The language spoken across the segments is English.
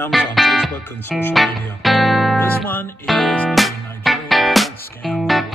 scams on Facebook and social media. This one is a Nigerian scam,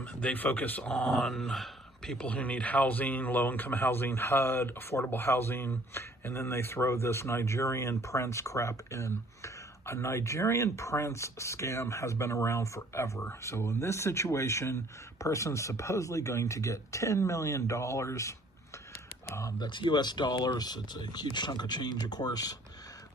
Um, they focus on people who need housing, low income housing, HUD, affordable housing, and then they throw this Nigerian prince crap in. A Nigerian prince scam has been around forever. So in this situation, person's supposedly going to get $10 million. Um, that's US dollars. It's a huge chunk of change, of course.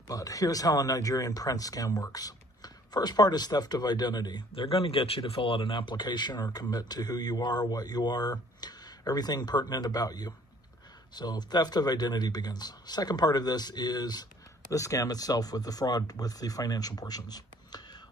But here's how a Nigerian prince scam works. First part is theft of identity. They're going to get you to fill out an application or commit to who you are, what you are, everything pertinent about you. So theft of identity begins. Second part of this is the scam itself with the fraud with the financial portions.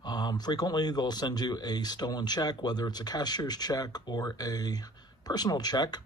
Um, frequently, they'll send you a stolen check, whether it's a cashier's check or a personal check,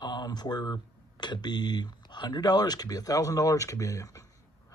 um, for could be hundred dollars, could be a thousand dollars, could be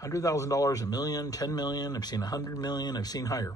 hundred thousand dollars, a million, ten million. I've seen a hundred million. I've seen higher.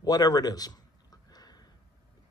Whatever it is.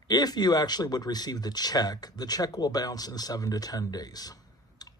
If you actually would receive the check, the check will bounce in seven to ten days.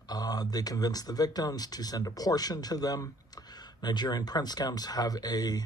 Uh, they convince the victims to send a portion to them. Nigerian prince scams have a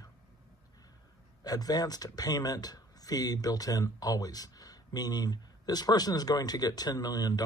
advanced payment fee built in always, meaning this person is going to get $10 million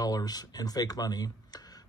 in fake money,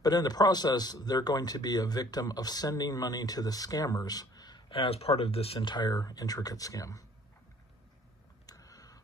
but in the process, they're going to be a victim of sending money to the scammers as part of this entire intricate scam.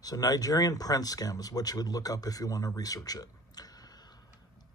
So Nigerian prince scam is what you would look up if you want to research it.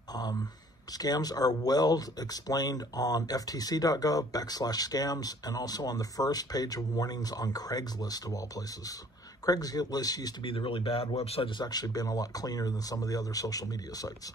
Um, scams are well explained on ftc.gov backslash scams and also on the first page of warnings on Craigslist of all places. Craigslist used to be the really bad website. It's actually been a lot cleaner than some of the other social media sites.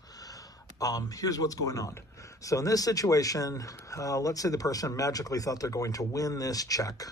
Um, here's what's going on. So in this situation, uh, let's say the person magically thought they're going to win this check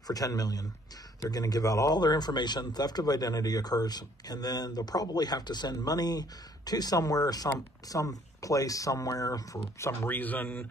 for 10 million. They're going to give out all their information. Theft of identity occurs, and then they'll probably have to send money to somewhere, some some place, somewhere for some reason.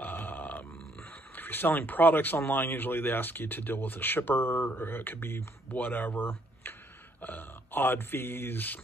Um, if you're selling products online, usually they ask you to deal with a shipper, or it could be whatever. Uh, odd fees.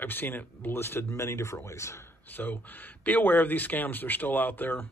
I've seen it listed many different ways. So be aware of these scams. They're still out there.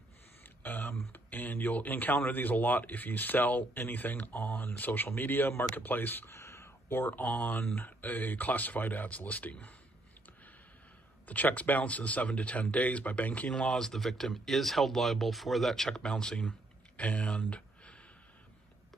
Um, and you'll encounter these a lot if you sell anything on social media, marketplace, or on a classified ads listing. The checks bounce in seven to 10 days by banking laws. The victim is held liable for that check bouncing. And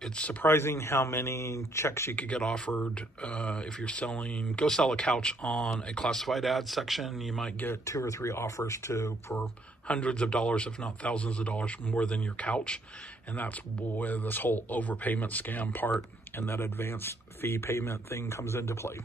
it's surprising how many checks you could get offered uh, if you're selling. Go sell a couch on a classified ad section. You might get two or three offers to for hundreds of dollars, if not thousands of dollars, more than your couch, and that's where this whole overpayment scam part and that advance fee payment thing comes into play.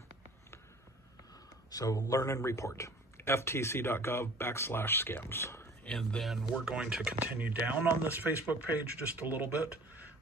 So learn and report. ftc.gov backslash scams. And then we're going to continue down on this Facebook page just a little bit.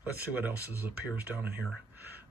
Let's see what else is, appears down in here.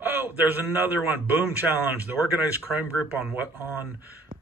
Oh, there's another one, Boom Challenge, the organized crime group on what on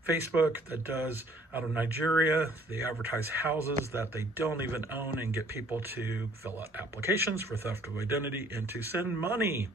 Facebook that does out of Nigeria. They advertise houses that they don't even own and get people to fill out applications for theft of identity and to send money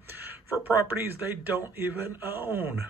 for properties they don't even own.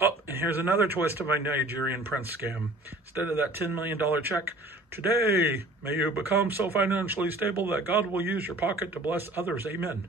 Oh, and here's another twist of my Nigerian prince scam. Instead of that $10 million check, today may you become so financially stable that God will use your pocket to bless others. Amen.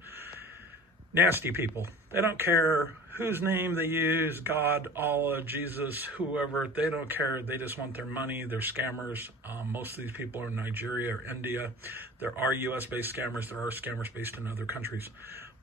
Nasty people. They don't care whose name they use God, Allah, Jesus, whoever. They don't care. They just want their money. They're scammers. Um, most of these people are in Nigeria or India. There are US based scammers, there are scammers based in other countries.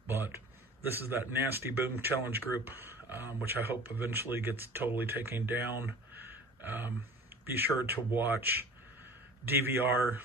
But this is that nasty boom challenge group um, which I hope eventually gets totally taken down. Um, be sure to watch DVR.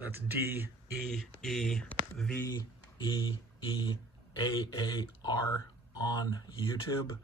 That's D E E V E E A A R on YouTube.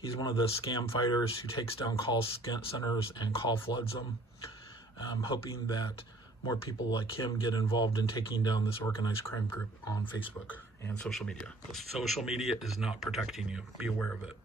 He's one of the scam fighters who takes down call centers and call floods them. I'm hoping that more people like him get involved in taking down this organized crime group on Facebook and social media. Social media is not protecting you. Be aware of it.